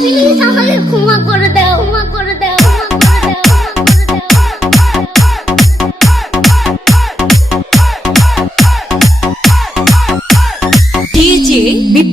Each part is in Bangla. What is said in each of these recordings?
你想。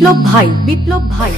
বিপ্লব ভাই বিপ্লব ভাই।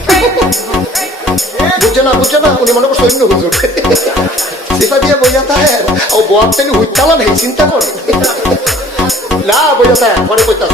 বুঝছে না বুঝছে না, উনি মনে করছে অন্য হুজুর। সিফা দিয়ে বইয়া থাকে ও বয়ার তেলি হুইতালা নেই, চিন্তা কর। না, বইয়া থাকে পরে কইতাস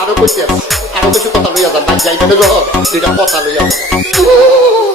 আরও কইতাস আরও কিছু কথা লইয়া যান যাইবে না দুইটা কথা লইয়া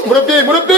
মুরব্বি মুরব্বি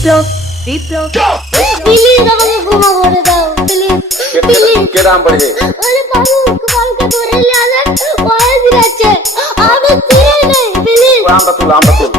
বিপ্লব বিপ্লব। প্লিজ আমাকে ক্ষমা করে দাও প্লিজ প্লিজ। কেরাম পড়ে ওরে বাবু কালকে ধরে নিয়ে আসেন ওরে দিচ্ছে আমি চিনি নেই প্লিজ। আমরা তুল আমরা তুল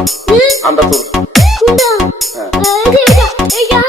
আমরা তুল এই যা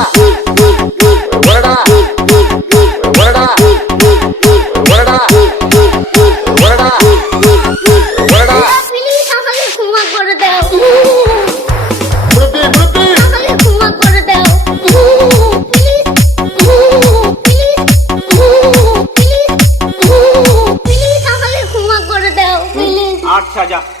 下降。